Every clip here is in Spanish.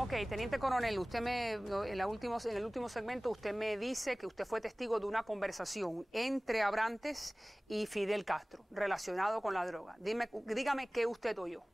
Ok, teniente coronel, usted me, en, el último segmento usted me dice que usted fue testigo de una conversación entre Abrantes y Fidel Castro relacionado con la droga. Dime, dígame qué usted oyó.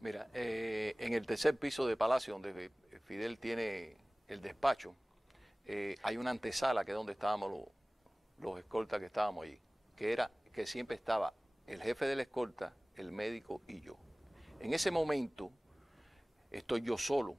Mira, eh, en el tercer piso de Palacio, donde Fidel tiene el despacho, eh, hay una antesala que es donde estábamos los, los escoltas que estábamos allí, que era que siempre estaba el jefe de la escolta, el médico y yo. En ese momento estoy yo solo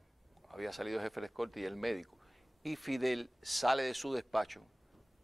había salido el jefe de escolta y el médico. Y Fidel sale de su despacho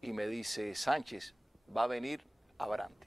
y me dice, Sánchez, va a venir Abrante.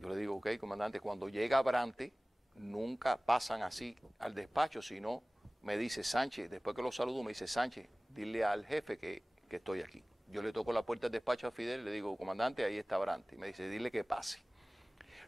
Yo le digo, ok, comandante, cuando llega Abrante, nunca pasan así al despacho, sino me dice Sánchez, después que lo saludo, me dice Sánchez, dile al jefe que, que estoy aquí. Yo le toco la puerta del despacho a Fidel le digo, comandante, ahí está Abrante. Y me dice, dile que pase.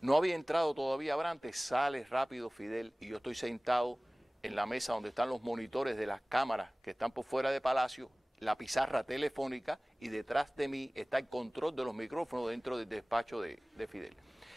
No había entrado todavía Abrante, sale rápido Fidel y yo estoy sentado en la mesa donde están los monitores de las cámaras que están por fuera de Palacio, la pizarra telefónica y detrás de mí está el control de los micrófonos dentro del despacho de, Fidel.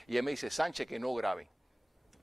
Y él me dice, Sánchez, que no graben.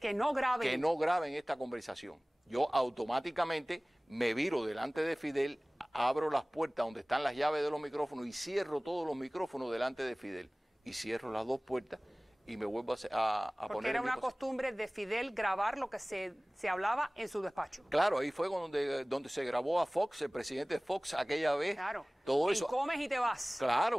Que no graben. Que no graben esta conversación. Yo automáticamente me viro delante de Fidel, abro las puertas donde están las llaves de los micrófonos y cierro todos los micrófonos delante de Fidel. Y cierro las dos puertas y me vuelvo a, a, Porque era una costumbre de Fidel grabar lo que se, se, hablaba en su despacho. Claro, ahí fue donde, donde se grabó a Fox, el presidente Fox, aquella vez. Claro. Todo eso. comes y te vas. Claro.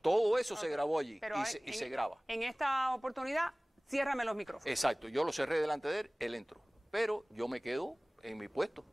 Todo eso se grabó allí y, se, graba. En esta oportunidad, ciérrame los micrófonos. Exacto. Yo lo cerré delante de él, él entró. Pero yo me quedo en mi puesto.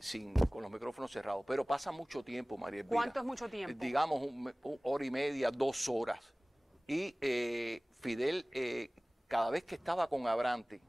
Sin, con los micrófonos cerrados. Pero pasa mucho tiempo, María Elvira. ¿Cuánto es mucho tiempo? Digamos, una hora y media, dos horas. Y eh, Fidel, eh, cada vez que estaba con Abrante,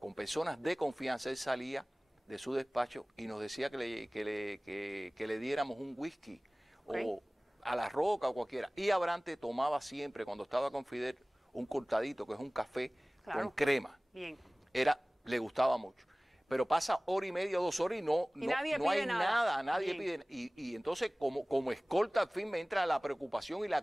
con personas de confianza, él salía de su despacho y nos decía que le, que le, diéramos un whisky o a la roca o cualquiera. Y Abrante tomaba siempre, cuando estaba con Fidel, un cortadito, que es un café con crema. Bien. Era, le gustaba mucho. Pero pasa hora y media, dos horas y no, no, hay nada, nadie pide. Y, y, entonces, como, como escolta, al fin me entra la preocupación y la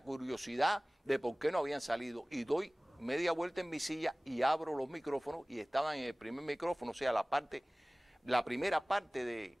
curiosidad de por qué no habían salido. Y doy media vuelta en mi silla y abro los micrófonos y estaban en el primer micrófono, o sea, la parte, la primera parte de,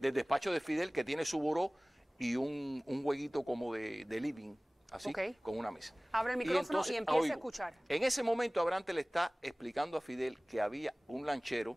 del despacho de Fidel que tiene su buró y un, un hueguito como de, living, así, con una mesa. Abre el micrófono y, empieza a escuchar. En ese momento Abrante le está explicando a Fidel que había un lanchero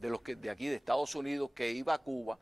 de los que de aquí de Estados Unidos que iba a Cuba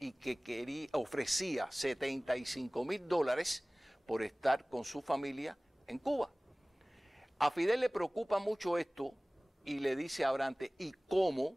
y que quería, ofrecía 75 mil dólares por estar con su familia en Cuba. A Fidel le preocupa mucho esto y le dice a Abrante, ¿y cómo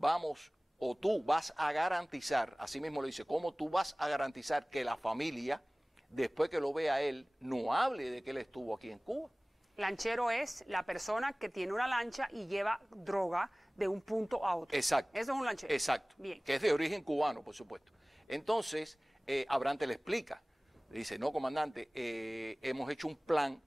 vamos o tú vas a garantizar, así mismo le dice, cómo tú vas a garantizar que la familia, después que lo vea él, no hable de que él estuvo aquí en Cuba? Lanchero es la persona que tiene una lancha y lleva droga de un punto a otro. Exacto. Eso es un lanchero. Exacto. Bien. Que es de origen cubano, por supuesto. Entonces, eh, Abrante le explica, dice, no, comandante, eh, hemos hecho un plan,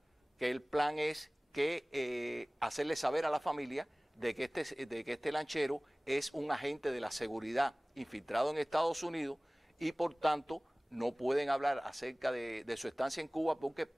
que el plan es que eh, hacerle saber a la familia de que, este, de que este lanchero es un agente de la seguridad infiltrado en Estados Unidos y por tanto no pueden hablar acerca de, de su estancia en Cuba porque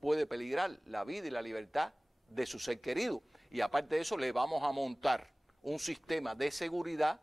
puede peligrar la vida y la libertad de su ser querido. Y aparte de eso, le vamos a montar un sistema de seguridad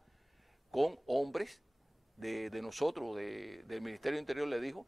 con hombres de, nosotros, del Ministerio Interior, le dijo,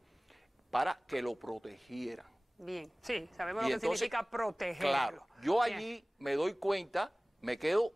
para que lo protegieran. Bien, sí, sabemos lo que significa proteger. Claro, yo allí me doy cuenta, me quedo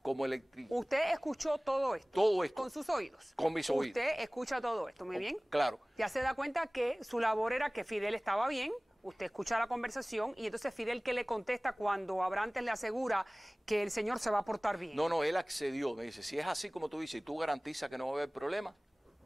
como eléctrico. Usted escuchó todo esto. Todo esto. Con sus oídos. Con mis oídos. Usted escucha todo esto, muy bien. Claro. Ya se da cuenta que su labor era que Fidel estaba bien, usted escucha la conversación y entonces Fidel que le contesta cuando Abrantes le asegura que el señor se va a portar bien. No, no, él accedió, me dice, si es así como tú dices, y tú garantizas que no va a haber problema,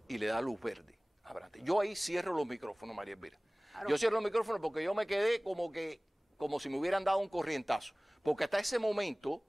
y le da luz verde. Yo ahí cierro los micrófonos, María Elvira. Yo cierro los micrófonos porque yo me quedé como que, como si me hubieran dado un corrientazo. Porque hasta ese momento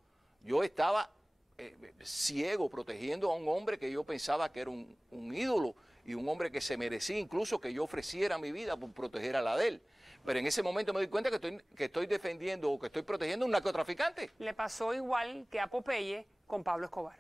yo estaba eh, ciego, protegiendo a un hombre que yo pensaba que era un, ídolo y un hombre que se merecía incluso que yo ofreciera mi vida por proteger a la de él. Pero en ese momento me doy cuenta que estoy, que estoy defendiendo o que estoy protegiendo a un narcotraficante. Le pasó igual que a Popeye con Pablo Escobar.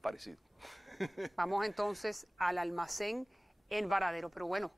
Parecido. Vamos entonces al almacén en Varadero. Pero bueno,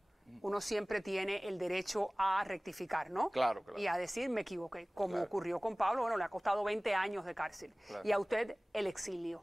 uno siempre tiene el derecho a rectificar, ¿no? Claro, claro. Y a decir, me equivoqué, como Claro. ocurrió con Pablo, bueno, le ha costado 20 años de cárcel. Claro. Y a usted el exilio.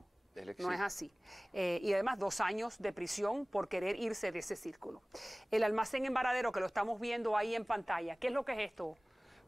No es así. Eh, y además dos años de prisión por querer irse de ese círculo. El almacén en Varadero, que lo estamos viendo ahí en pantalla, ¿qué es lo que es esto?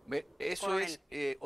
Me- eso Coronel. es, eh,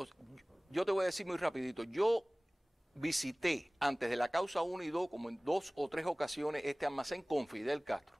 yo te voy a decir muy rapidito, yo visité antes de la causa 1 y 2, como en dos o tres ocasiones, este almacén con Fidel Castro,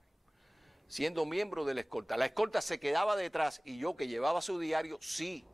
siendo miembro de la escolta. La escolta se quedaba detrás y yo que llevaba su diario, sí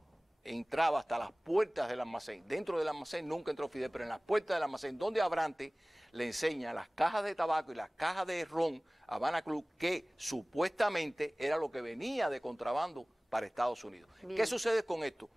entraba hasta las puertas del almacén. Dentro del almacén nunca entró Fidel, pero en las puertas del almacén, donde Abrante le enseña las cajas de tabaco y las cajas de ron a Habana Club, que supuestamente era lo que venía de contrabando para Estados Unidos. Bien. ¿Qué sucede con esto?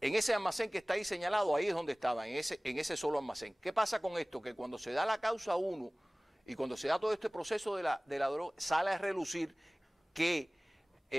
En ese almacén que está ahí señalado, ahí es donde estaba, en ese, en ese solo almacén. ¿Qué pasa con esto? Que cuando se da la causa 1 y cuando se da todo este proceso de la, de la droga, sale a relucir que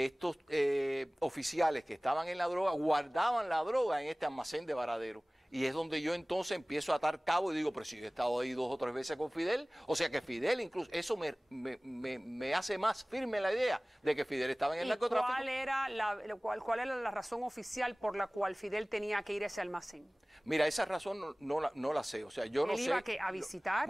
estos eh, oficiales que estaban en la droga guardaban la droga en este almacén de Varadero. Y es donde yo entonces empiezo a atar cabo y digo, pero si yo he estado ahí dos o tres veces con Fidel, o sea que Fidel incluso, eso me, me- me- me hace más firme la idea de que Fidel estaba en el ¿Y narcotráfico. cuál era, la, la- cuál, cuál era la razón oficial por la cual Fidel tenía que ir a ese almacén? Mira, esa razón no, no la, no la sé. O sea, yo no ¿Él sé. iba que, a visitar?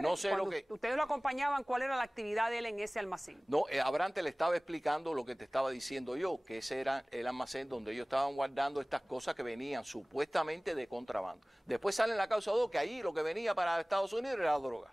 No sé lo que. ¿Ustedes lo acompañaban? ¿Cuál era la actividad de él en ese almacén? No, eh, Abrante le estaba explicando lo que te estaba diciendo yo, que ese era el almacén donde ellos estaban guardando estas cosas que venían supuestamente de contrabando. Después sale en la causa 2 que ahí lo que venía para Estados Unidos era la droga.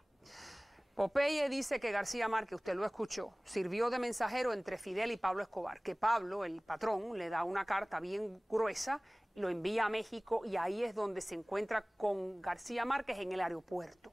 Popeye dice que García Márquez, usted lo escuchó, sirvió de mensajero entre Fidel y Pablo Escobar, que Pablo, el patrón, le da una carta bien gruesa, lo envía a México y ahí es donde se encuentra con García Márquez en el aeropuerto.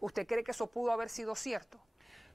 ¿Usted cree que eso pudo haber sido cierto?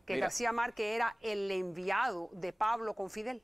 Que Mira. García Márquez era el enviado de Pablo con Fidel.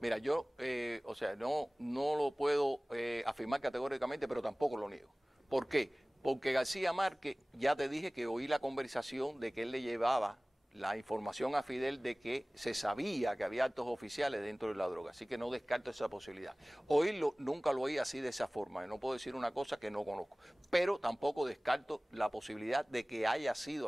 Mira, yo, eh, o sea, no, no lo puedo eh, afirmar categóricamente, pero tampoco lo niego. ¿Por qué? Porque García Márquez, ya te dije que oí la conversación de que él le llevaba la información a Fidel de que se sabía que había altos oficiales dentro de la droga, así que no descarto esa posibilidad. Oírlo, nunca lo oí así de esa forma, y no puedo decir una cosa que no conozco, pero tampoco descarto la posibilidad de que haya sido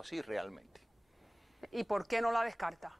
así realmente. ¿Y por qué no la descarta?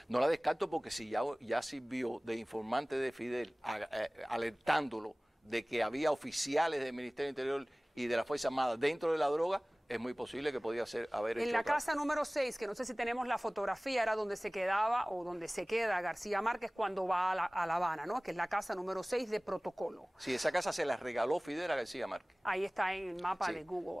No la descarto porque si ya, ya sirvió de informante de Fidel, a- eh, alertándolo de que había oficiales del Ministerio Interior y de la Fuerza Armada dentro de la droga, es muy posible que podía ser haber En hecho la otra- casa número 6, que no sé si tenemos la fotografía, era donde se quedaba o donde se queda García Márquez cuando va a La, a La Habana, ¿no? Que es la casa número 6 de protocolo. Sí, esa casa se la regaló Fidel a García Márquez. Ahí está en el mapa Sí. de Google.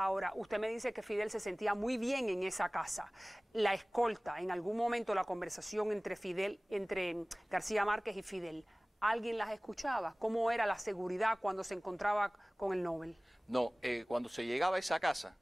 Ahora, usted me dice que Fidel se sentía muy bien en esa casa. La escolta, en algún momento la conversación entre Fidel, entre García Márquez y Fidel, ¿alguien las escuchaba? ¿Cómo era la seguridad cuando se encontraba con el Nobel? No, eh, cuando se llegaba a esa casa,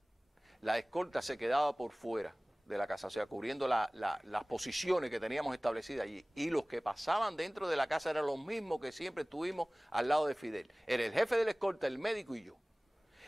la escolta se quedaba por fuera de la casa, o sea, cubriendo la- la- las posiciones que teníamos establecidas allí. Y los que pasaban dentro de la casa eran los mismos que siempre estuvimos al lado de Fidel. Era el jefe de la escolta, el médico y yo.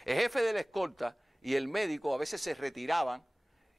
El jefe de la escolta y el médico a veces se retiraban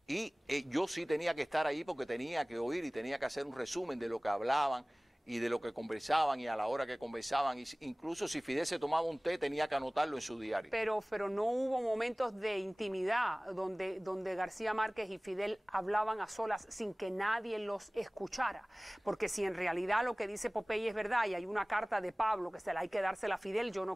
y eh, yo sí tenía que estar ahí porque tenía que oír y tenía que hacer un resumen de lo que hablaban y de lo que conversaban y a la hora que conversaban. Y incluso si Fidel se tomaba un té tenía que anotarlo en su diario. Pero, pero no hubo momentos de intimidad donde, donde García Márquez y Fidel hablaban a solas sin que nadie los escuchara. Porque si en realidad lo que dice Popeye es verdad y hay una carta de Pablo que se la hay que dársela a Fidel, yo no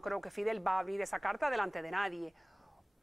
creo que Fidel va a abrir esa carta delante de nadie.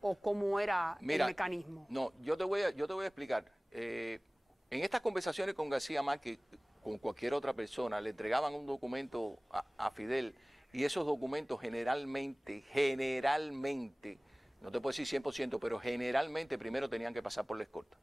¿O cómo era Mira, el mecanismo? No, yo te voy a, yo te voy a explicar. Eh, en estas conversaciones con García Márquez, con cualquier otra persona, le entregaban un documento a, a Fidel y esos documentos generalmente, generalmente, no te puedo decir 100%, pero generalmente primero tenían que pasar por la escolta.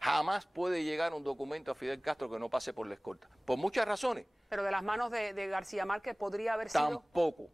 Jamás puede llegar un documento a Fidel Castro que no pase por la escolta. Por muchas razones. Pero de las manos de, de García Márquez podría haber sido... Tampoco.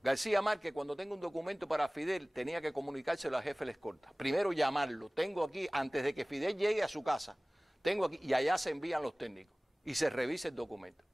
García Márquez, cuando tenga un documento para Fidel, tenía que comunicárselo al jefe de la escolta. Primero llamarlo. Tengo aquí, antes de que Fidel llegue a su casa, tengo aquí, y allá se envían los técnicos y se revisa el documento.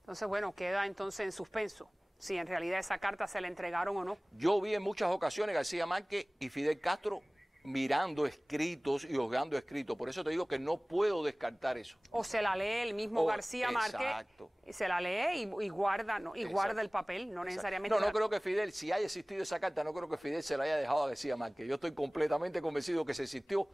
Entonces, bueno, queda entonces en suspenso si en realidad esa carta se la entregaron o no. Yo vi en muchas ocasiones García Márquez y Fidel Castro mirando escritos y juzgando escritos. Por eso te digo que no puedo descartar eso. O se la lee el mismo O- García Márquez, exacto. y se la lee y, y guarda, no, y Exacto. guarda el papel, no necesariamente. No, no la- creo que Fidel, si haya existido esa carta, no creo que Fidel se la haya dejado a García Márquez. Yo estoy completamente convencido que si existió,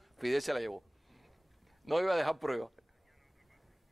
Fidel se la llevó. No iba a dejar pruebas.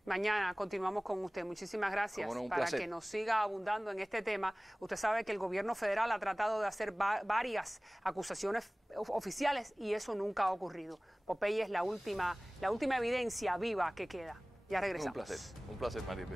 Mañana continuamos con usted. Muchísimas gracias no, para que nos siga abundando en este tema. Usted sabe que el gobierno federal ha tratado de hacer va- varias acusaciones of- oficiales y eso nunca ha ocurrido. Popeye es la última, la última evidencia viva que queda. Ya regresamos. Un placer, un placer, María.